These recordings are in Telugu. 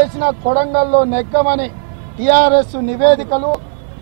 చేసిన కొడంగల్లో నెగ్గమని టిఆర్ఎస్ నివేదికలు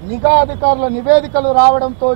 నిఘా అధికారుల నివేదికలు రావడంతో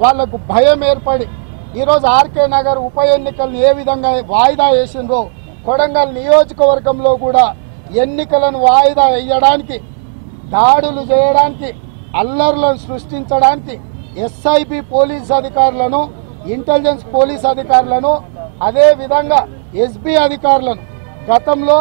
వాళ్ళకు భయం ఏర్పడి ఈరోజు ఆర్కే నగర్ ఉప ఎన్నికలను ఏ విధంగా వాయిదా వేసిండ్రో కొడంగల్ నియోజకవర్గంలో కూడా ఎన్నికలను వాయిదా వేయడానికి దాడులు చేయడానికి అల్లర్లను సృష్టించడానికి ఎస్ఐబి పోలీస్ అధికారులను ఇంటెలిజెన్స్ పోలీస్ అధికారులను అదేవిధంగా ఎస్బీ అధికారులను గతంలో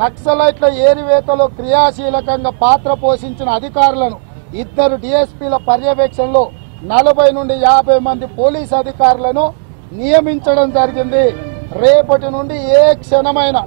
నక్సలైట్ల ఏరివేతలో క్రియాశీలకంగా పాత్ర పోషించిన అధికారులను ఇద్దరు డిఎస్పీల పర్యవేక్షణలో నలభై నుండి యాభై మంది పోలీస్ అధికారులను నియమించడం జరిగింది. రేపటి నుండి ఏ క్షణమైన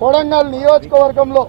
కొడంగల్ నియోజకవర్గంలో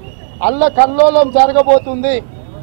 అల్ల కల్లోలం జరగబోతుంది.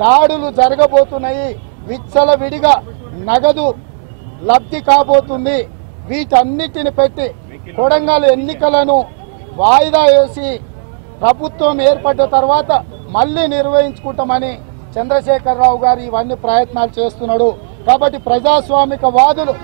దాడులు జరగబోతున్నాయి. విచ్చల విడిగా నగదు లబ్ధి కాబోతుంది. వీటన్నిటిని పెట్టి కొడంగల్ ఎన్నికలను వాయిదా వేసి ప్రభుత్వం ఏర్పడ్డ తర్వాత మళ్ళీ నిర్వహించుకుంటామని చంద్రశేఖరరావు గారు ఇవన్నీ ప్రయత్నాలు చేస్తున్నాడు. కాబట్టి ప్రజాస్వామిక వాదులు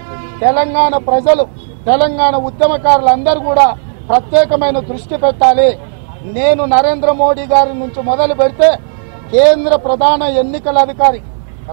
తెలంగాణ ప్రజలు తెలంగాణ ఉద్యమకారులందరూ కూడా ప్రత్యేకమైన దృష్టి పెట్టాలి. నేను నరేంద్ర మోడీ గారి నుంచి మొదలు పెడితే కేంద్ర ప్రధాన ఎన్నికల అధికారి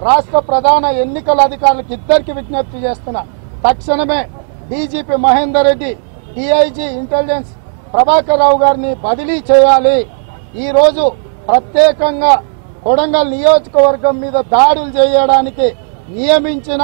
రాష్ట్ర ప్రధాన ఎన్నికల అధికారులకు ఇద్దరికి విజ్ఞప్తి చేస్తున్నా. తక్షణమే DGP Mahender Reddy DIG intelligence Prabhakar Rao గారిని బదిలీ చేయాలి. ఈరోజు ప్రత్యేకంగా కొడంగల్ నియోజకవర్గం మీద దాడులు చేయడానికి నియమించిన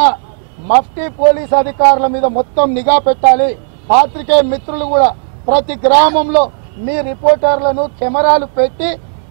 మఫ్టీ పోలీస్ అధికారుల మీద మొత్తం నిఘా పెట్టాలి. పాత్రికేయ మిత్రులు కూడా ప్రతి గ్రామంలో మీ రిపోర్టర్లను కెమెరాలు పెట్టి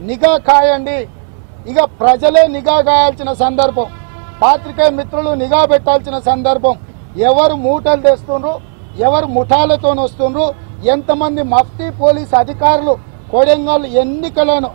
నిఘా కాయండి. ఇక ప్రజలే నిఘా కాయాల్సిన సందర్భం. పాత్రికేయ మిత్రులు నిఘా పెట్టాల్సిన సందర్భం. ఎవరు మూటలు తెస్తుండ్రు? ఎవరు ముఠాలతో వస్తుండ్రు ఎంతమంది మఫ్టీ పోలీస్ అధికారులు కొడంగల్ ఎన్నికలను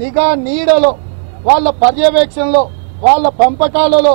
నిఘా నీడలో వాళ్ళ పర్యవేక్షణలో వాళ్ళ పంపకాలలో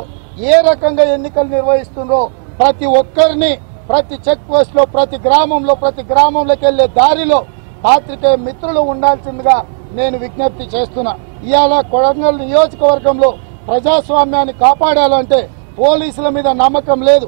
ఏ రకంగా ఎన్నికలు నిర్వహిస్తుందో ప్రతి ఒక్కరిని ప్రతి చెక్ పోస్ట్లో ప్రతి గ్రామంలో ప్రతి గ్రామంలోకి వెళ్ళే దారిలో పాత్రికేయ మిత్రులు ఉండాల్సిందిగా నేను విజ్ఞప్తి చేస్తున్నా. ఇవాళ కొడంగల్ నియోజకవర్గంలో ప్రజాస్వామ్యాన్ని కాపాడాలంటే పోలీసుల మీద నమ్మకం లేదు.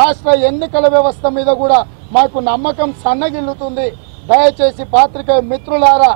రాష్ట్ర ఎన్నికల వ్యవస్థ మీద కూడా మాకు నమ్మకం సన్నగిల్లుతుంది. దయచేసి పాత్రికేయ మిత్రులారా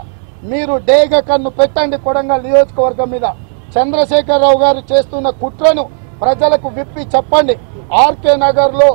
మీరు డేగ కన్ను పెట్టండి కొడంగల్ నియోజకవర్గం మీద. చంద్రశేఖరరావు గారు చేస్తున్న కుట్రను ప్రజలకు విప్పి చెప్పండి. ఆర్కే నగర్లో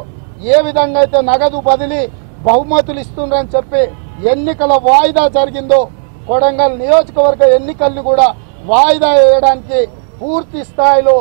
ఏ విధంగా అయితే నగదు బదిలీ బహుమతులు ఇస్తుండ్రని చెప్పి ఎన్నికల వాయిదా జరిగిందో కొడంగల్ నియోజకవర్గ ఎన్నికల్ని కూడా వాయిదా వేయడానికి పూర్తి స్థాయిలో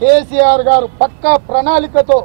కేసీఆర్ గారు పక్కా ప్రణాళికతో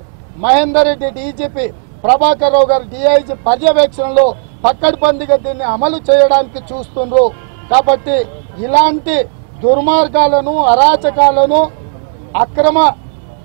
మహేందర్ రెడ్డి డీజీపీ ప్రభాకర్ రావు గారు డిఐజీ పర్యవేక్షణలో పక్కడ్బందీగా దీన్ని అమలు చేయడానికి చూస్తుండ్రు. కాబట్టి ఇలాంటి దుర్మార్గాలను అరాచకాలను అక్రమ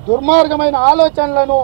దుర్మార్గమైన ఆలోచనలను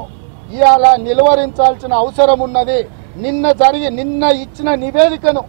ఇవాళ నిలువరించాల్సిన అవసరం ఉన్నది. నిన్న జరిగి నిన్న ఇచ్చిన నివేదికను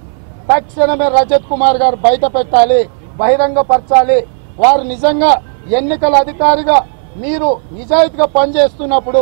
తక్షణమే రజత్ కుమార్ గారు బయట పెట్టాలి బహిరంగపరచాలి. వారు నిజంగా ఎన్నికల అధికారిగా మీరు నిజాయితీగా పనిచేస్తున్నప్పుడు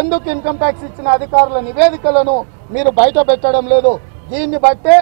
ఎందుకు ఇన్కమ్ ట్యాక్స్ ఇచ్చిన అధికారుల నివేదికలను మీరు బయట పెట్టడం లేదు? దీన్ని బట్టే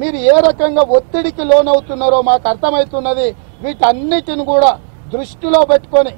మీరు ఏ రకంగా ఒత్తిడికి లోనవుతున్నారో మాకు అర్థమవుతున్నది. వీటన్నిటిని కూడా దృష్టిలో పెట్టుకొని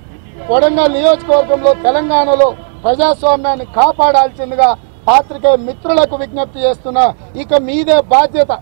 కొడంగల్ నియోజకవర్గంలో తెలంగాణలో ప్రజాస్వామ్యాన్ని కాపాడాల్సిందిగా పాత్రికేయ మిత్రులకు విజ్ఞప్తి చేస్తున్నా. ఇక మీదే బాధ్యత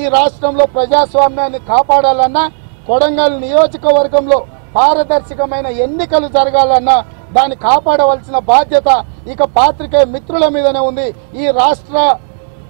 ఈ రాష్ట్రంలో ప్రజాస్వామ్యాన్ని కాపాడాలన్నా కొడంగల్ నియోజకవర్గంలో పారదర్శకమైన ఎన్నికలు జరగాలన్నా దాన్ని కాపాడవలసిన బాధ్యత ఇక పాత్రికేయ మిత్రుల మీదనే ఉంది. ఈ రాష్ట్ర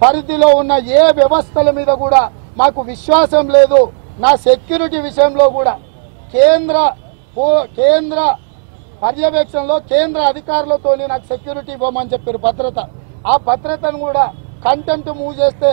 పరిధిలో ఉన్న ఏ వ్యవస్థల మీద కూడా మాకు విశ్వాసం లేదు. నా సెక్యూరిటీ విషయంలో కూడా కేంద్ర పో- కేంద్ర పర్యవేక్షణలో కేంద్ర అధికారులతో నాకు సెక్యూరిటీ ఇవ్వమని చెప్పారు భద్రత. ఆ భద్రతను కూడా కంటెంట్ మూవ్ చేస్తే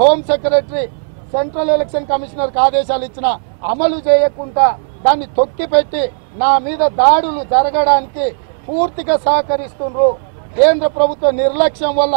హోమ్ సెక్రటరీ సెంట్రల్ ఎలక్షన్ కమిషనర్కి ఆదేశాలు ఇచ్చిన అమలు చేయకుండా దాన్ని తొక్కిపెట్టి నా మీద దాడులు జరగడానికి పూర్తిగా సహకరిస్తుండ్రు. కేంద్ర ప్రభుత్వ నిర్లక్ష్యం వల్ల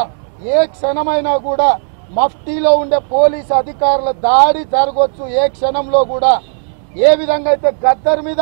ఏ క్షణమైనా కూడా మఫ్టీలో ఉండే పోలీస్ అధికారుల దాడి జరగవచ్చు ఏ క్షణంలో కూడా. ఏ విధంగా అయితే గద్దర్ మీద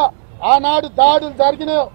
ఆనాడు దాడులు జరిగినాయో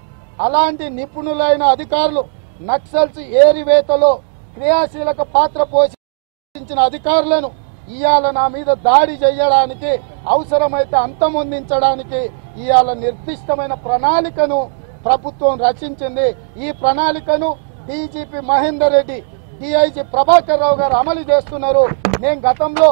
అలాంటి నిపుణులైన అధికారులు నక్సల్స్ ఏరివేతలో క్రియాశీలక పాత్ర పోషించిన అధికారులను ఇవాళ నా మీద దాడి చేయడానికి అవసరమైతే అంతమొందించడానికి ఇవాళ నిర్దిష్టమైన ప్రణాళికను ప్రభుత్వం రచించింది. ఈ ప్రణాళికను డీజీపీ మహేందర్ రెడ్డి డిఐజీ ప్రభాకర్ రావు గారు అమలు చేస్తున్నారు. నేను గతంలో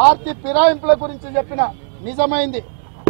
పార్టీ ఫిరాయింపుల గురించి చెప్పిన నిజమైంది.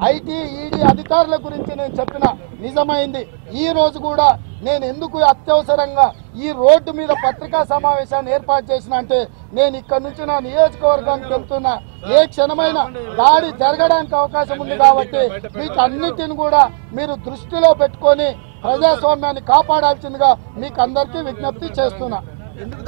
ఐటీ ఈడీ అధికారుల గురించి నేను చెప్పిన నిజమైంది. ఈ రోజు కూడా నేను ఎందుకు అత్యవసరంగా ఈ రోడ్డు మీద పత్రికా సమావేశాన్ని ఏర్పాటు చేసిన అంటే నేను ఇక్కడ నుంచి నా నియోజకవర్గానికి వెళ్తున్నా. ఏ క్షణమైన దాడి జరగడానికి అవకాశం ఉంది కాబట్టి మీకు అన్నింటిని కూడా మీరు దృష్టిలో పెట్టుకొని ప్రజాస్వామ్యాన్ని కాపాడాల్సిందిగా మీకు అందరికీ విజ్ఞప్తి చేస్తున్నా.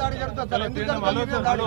దాడి దాడి?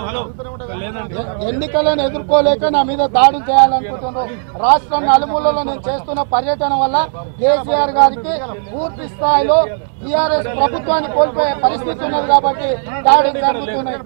ఎన్నికలను ఎదుర్కోలేక నా మీద దాడులు చేయాలనుకుంటున్నారు. రాష్ట్రం నలుమూలలో నేను చేస్తున్న పర్యటన వల్ల కేసీఆర్ గారికి పూర్తి స్థాయిలో టీఆర్ఎస్ ప్రభుత్వాన్ని కోల్పోయే పరిస్థితి ఉన్నది కాబట్టి దాడులు జరుగుతున్నాయి.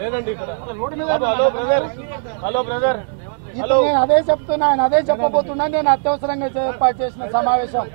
లేదండి ఇక్కడ. Hello brother. Hello brother. ఇప్పుడు నేను అదే చెప్తున్నా ఆయన అదే చెప్పబోతున్నా నేను అత్యవసరంగా ఏర్పాటు చేసిన సమావేశం.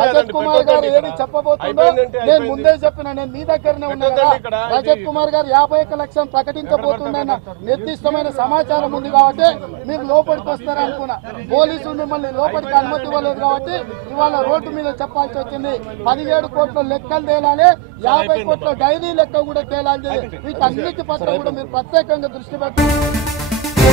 రజత్ కుమార్ గారు ఏది. చెప్పబోతుందో నేను. ముందే చెప్పిన నేను మీ దగ్గరనే ఉన్నా కదా. రజత్ కుమార్ గారు యాభై ఒక్క లక్షలు ప్రకటించబోతుందన్న నిర్దిష్టమైన సమాచారం ఉంది కాబట్టి మీరు లోపలికి వస్తారని అనుకున్నా. పోలీసులు మిమ్మల్ని లోపలికి అనుమతి ఇవ్వలేదు కాబట్టి ఇవాళ రోడ్డు మీద చెప్పాల్సి వచ్చింది. పదిహేడు కోట్ల లెక్కలు తేలాలి యాభై కోట్ల డైరీ లెక్క కూడా తేలాలి. వీటన్నిటి పట్ల కూడా మీరు ప్రత్యేకంగా దృష్టి పెట్టాలి